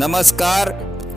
નમસ્કાર.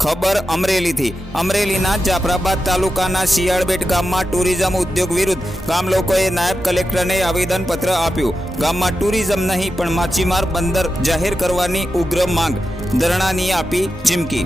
ખબર અમરેલીથી. અમરેલીના જાફરાબાદ તાલુકાના શિયાળબેટ ગામમાં ટુરિઝમ ઉદ્યોગ વિરુદ્ધ ગામ લોકોએ નાયબ કલેક્ટરને આવેદનપત્ર આપ્યું. ગામમાં ટુરિઝમ નહીં, પણ માછીમાર બંદર જાહેર કરવાની ઉગ્ર માંગ. ધરણાની આપી ચીમકી.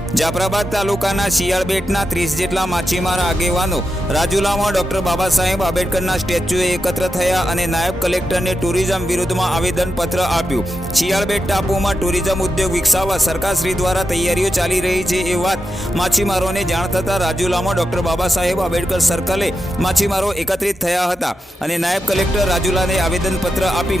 જાફરાબાદ તાલુકાના શિયાળબેટના ત્રીસ જેટલા માછીમાર આગેવાનો રાજુલામાં ડોક્ટર બાબા સાહેબ આંબેડકરના સ્ટેચ્યુએ એકત્ર થયા અને નાયબ કલેક્ટરને ટુરિઝમ વિરુદ્ધમાં આવેદનપત્ર આપ્યું. શિયાળબેટ ટાપુમાં ટુરિઝમ ઉદ્યોગ વિકસાવવા સરકારશ્રી દ્વારા તૈયારીઓ ચાલી રહી છે એ વાત માછીમારોને જાણ થતાં રાજુલામાં ડોક્ટર બાબા સાહેબ આંબેડકર સર્કલે માછીમારો એકત્રિત થયા હતા અને નાયબ કલેક્ટર રાજુલાને આવેદનપત્ર આપી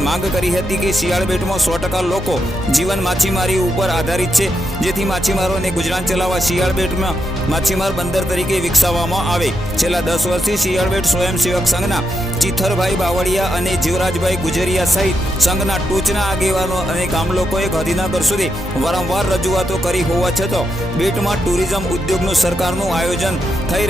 માંગ કરી હતી કે શિયાળબેટમાં સો ટકા લોકો જીવન માછીમારી ઉપર આધારિત છે, જેથી માછીમારોને ગુજરાત ચલાવવા શિયાળબેટમાં માછીમાર બંદર તરીકે વિકસાવવામાં આવે. છેલ્લા દસ વર્ષથી શિયાળબેટ સ્વયંસેવક સંઘના ચિથરભાઈ બાવળિયા અને જીવરાજભાઈ ગુજરિયા સહિત સંઘના ટોચના આગેવાનો અને ગામલોકોએ ગાંધીનગર સુધી વારંવાર રજૂઆતો કરી હોવા છતાં બેટમાં ટુરિઝમ ઉદ્યોગનું સરકારનું આયોજન થઈ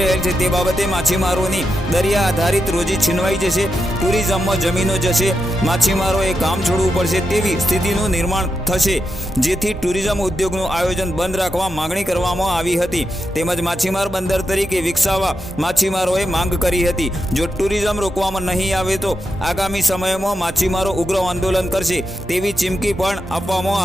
રહેલ છે તે બાબતે માછીમારોની દરિયા આધારિત રોજી છીનવાઈ જશે, ટુરિઝમમાં જમીનો જશે, માછીમારોએ ગામ છોડવું પડશે તેવી સ્થિતિનું નિર્માણ થશે, જેથી ટુરિઝમ ઉદ્યોગનું આયોજન બંધ રાખવા માંગણી કરવામાં આવી હતી. તેમજ માછીમાર બંદર તરીકે વિકસાવવા માછીમારોએ માંગ કરી હતી. જો ટુરિઝમ રોકવામાં નહીં આવે તો આગામી સમયમાં માછીમારો ઉગ્ર આંદોલન કરશે તેવી ચીમકી પણ આપવામાં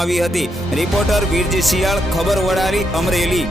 આવી હતી. રિપોર્ટર વીરજી શિયાળ, ખબર વડારી, અમરેલી.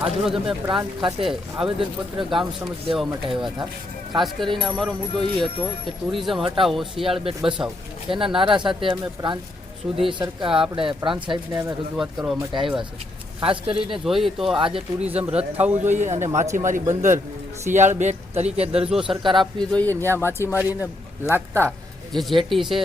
આજરોજ અમે પ્રાંત ખાતે આવેદનપત્ર ગામ સમજ દેવા માટે આવ્યા હતા. ખાસ કરીને અમારો મુદ્દો એ હતો કે ટુરિઝમ હટાવો શિયાળ બેટ બસાવો. એના નારા સાથે અમે પ્રાંત સુધી સરકાર આપણે પ્રાંત સાહેબને અમે રજૂઆત કરવા માટે આવ્યા છે. ખાસ કરીને જોઈએ તો આજે ટુરિઝમ રદ થવું જોઈએ અને માછીમારી બંદર શિયાળ બેટ તરીકે દરજ્જો સરકાર આપવી જોઈએ. ત્યાં માછીમારીને લાગતા જે જેટી છે,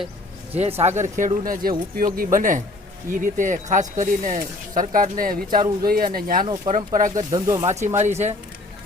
જે સાગર ખેડૂને જે ઉપયોગી બને એ રીતે ખાસ કરીને સરકારને વિચારવું જોઈએ અને ત્યાંનો પરંપરાગત ધંધો માછીમારી છે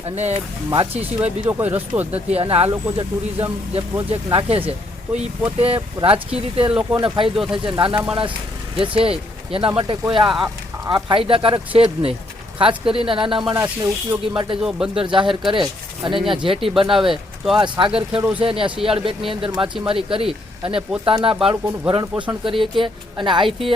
અને માછી સિવાય બીજો કોઈ રસ્તો જ નથી. અને આ લોકો જે ટુરિઝમ જે પ્રોજેક્ટ નાખે છે તો એ પોતે રાજકીય રીતે લોકોને ફાયદો થાય છે. નાના માણસ જે છે એના માટે કોઈ આ આ- ફાયદાકારક છે જ નહીં. ખાસ કરીને નાના માણસને ઉપયોગી માટે જો બંદર જાહેર કરે અને ત્યાં જેટી બનાવે તો આ સાગર ખેડો છે ત્યાં શિયાળ બેટની અંદર માછીમારી કરી અને પોતાના બાળકોનું ભરણ પોષણ કરી શકે અને અહીંથી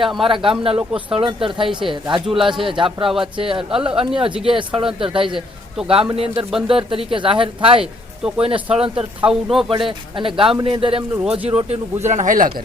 અમારા ગામના લોકો સ્થળાંતર થાય છે. રાજુલા છે જાફરાબાદ છે અલગ અન્ય જગ્યાએ સ્થળાંતર થાય છે. તો ગામની અંદર બંદર તરીકે જાહેર થાય તો કોઈને સ્થળાંતર થવું ન પડે અને ગામની અંદર એમનું રોજીરોટીનું ગુજરાન હાયલા કરે.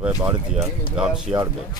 ભાઈ બાળદિયા, ગામ શિયાળબેટ.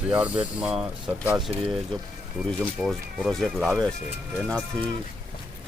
શિયાળબેટમાં સરકારશ્રીએ જો ટુરિઝમ પ્રો- પ્રોજેક્ટ લાવે છે, તેનાથી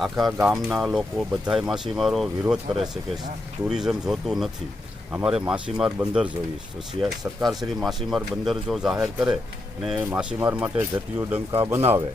આખા ગામના લોકો બધાય માછીમારો વિરોધ કરે છે કે ટુરિઝમ જોતું નથી. અમારે માછીમાર બંદર જોઈએ તો સરકારશ્રી માછીમાર બંદર જો જાહેર કરે અને માછીમાર માટે જટિયું ડંકા બનાવે,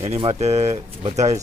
એની માટે બધાય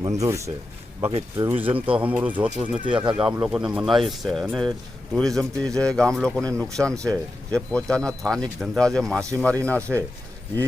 મંજૂર છે. બાકી ટુરિઝમ તો અમારું જોતું જ નથી, આખા ગામ લોકોને મનાય છે. અને ટુરિઝમથી જે ગામ લોકોને નુકસાન છે, જે પોતાના સ્થાનિક ધંધા જે માછીમારીના છે એ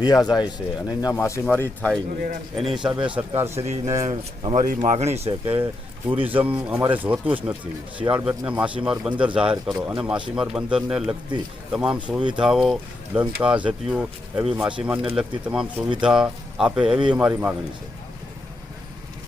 વ્યા જાય છે અને અહીંયા માછીમારી થાય નહીં. એની હિસાબે સરકારશ્રીને અમારી માગણી છે કે ટુરિઝમ અમારે જોતું જ નથી. શિયાળ બેટને માછીમાર બંદર જાહેર કરો અને માછીમાર બંદરને લગતી તમામ સુવિધાઓ, લંકા જટિયું એવી માછીમારને લગતી તમામ સુવિધા આપે એવી અમારી માગણી છે.